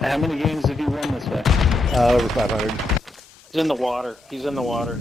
How many games have you won this way? Uh, over 500. He's in the water. He's in the water.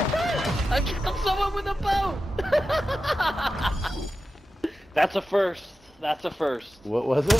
I killed someone with a boat! That's a first. That's a first. What was it?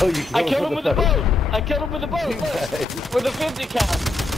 Oh, you killed I killed him with a boat. boat! I killed him with a boat! Look! With a 50 cal!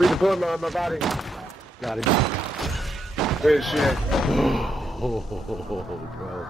Redeploy my, my body. Got him. Good shit. Oh, bro.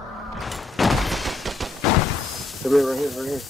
Come here, right here, right here.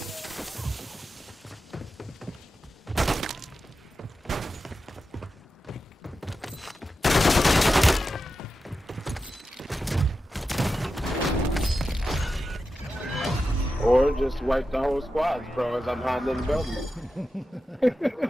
Or just wipe the whole squad, bro, as I'm hiding in the building.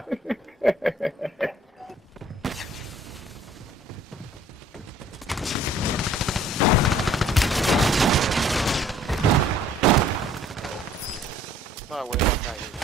Oh, wait, okay.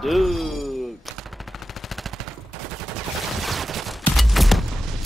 Dude.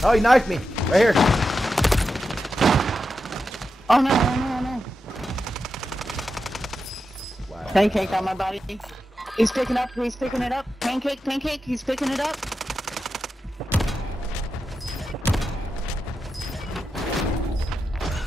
Oh, he knifed me. Right here. Oh no, no, no, no. Wow. Pancake on my body. He's picking up, he's picking it up. Pancake, pancake, he's picking it up.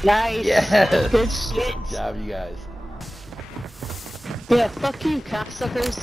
Nice. Yes. Good shit. Good job, you guys. Yeah, fuck you, cocksuckers.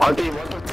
RD, what the?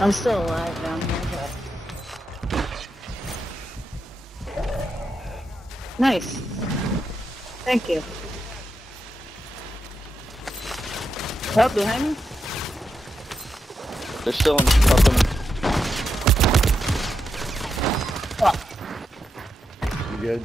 I'm still alive down here. Nice. Thank you. Up behind me? They're still in up in You good?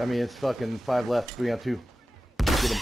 I mean, it's fucking five left, three on two. Get him.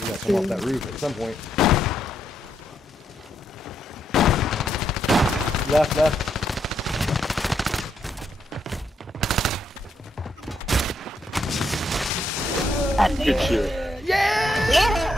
We gotta come off that roof at some point. left, left. Good shit. Yeah! Yeah!